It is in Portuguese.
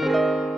Música